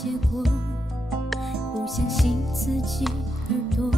结果不相信自己耳朵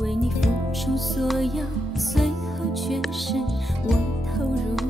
为你付出所有最后却是我投入。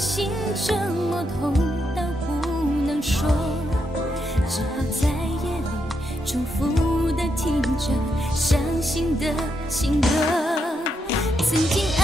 心这么痛到不能说，只好在夜里重复的听着伤心的情歌，曾经。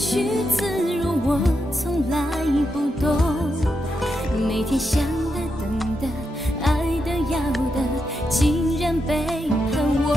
去自如我从来不懂。每天想的等的爱的要的竟然背叛我。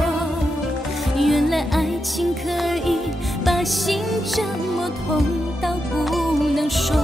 原来爱情可以把心折磨痛到不能说。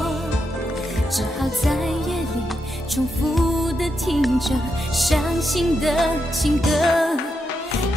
只好在夜里重复的听着伤心的情歌。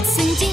曾经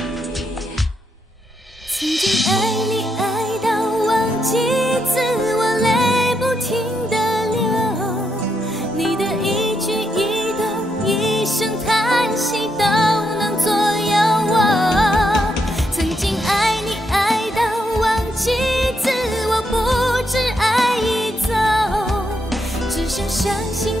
相信